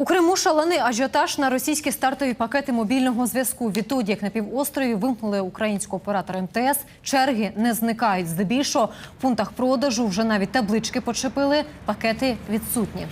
У Криму шалений ажіотаж на російські стартові пакети мобільного зв'язку. Відтоді, як на півострові вимкнули українського оператора МТС, черги не зникають. Здебільшого в пунктах продажу вже навіть таблички почепили. Пакети відсутні.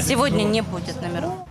Сегодня не будет номеров.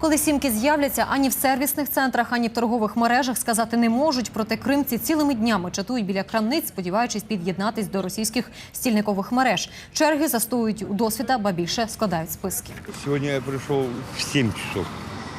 Коли сімки з'являться, ані в сервісних центрах, ані в торгових мережах сказати не можуть. Проте кримці цілими днями чатують біля крамниць, сподіваючись під'єднатись до російських стільникових мереж. Черги застоюють у досвіда, ба більше складають списки. Сьогодні я прийшов в 7 часов.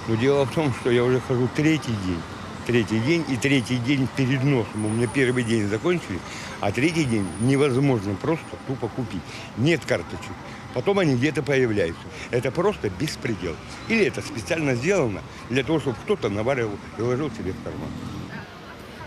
Но дело в тому, що я вже хожу третій день. Третий день и третий день перед носом. У меня первый день закончили, а третий день невозможно просто тупо купить. Нет карточек. Потом они где-то появляются. Это просто беспредел. Или это специально сделано для того, чтобы кто-то наваривал и ложил себе в карман.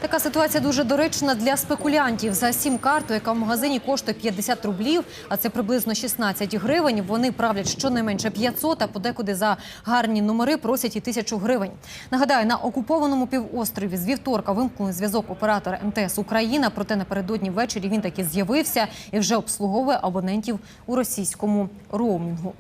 Така ситуація дуже доречна для спекулянтів. За сім-карту, яка в магазині коштує 50 рублів, а це приблизно 16 гривень. Вони правлять щонайменше 500, а подекуди за гарні номери просять і тисячу гривень. Нагадаю, на окупованому півострові з вівторка вимкнули зв'язок оператора МТС Україна. Проте напередодні ввечері він таки з'явився і вже обслуговує абонентів у російському роумінгу.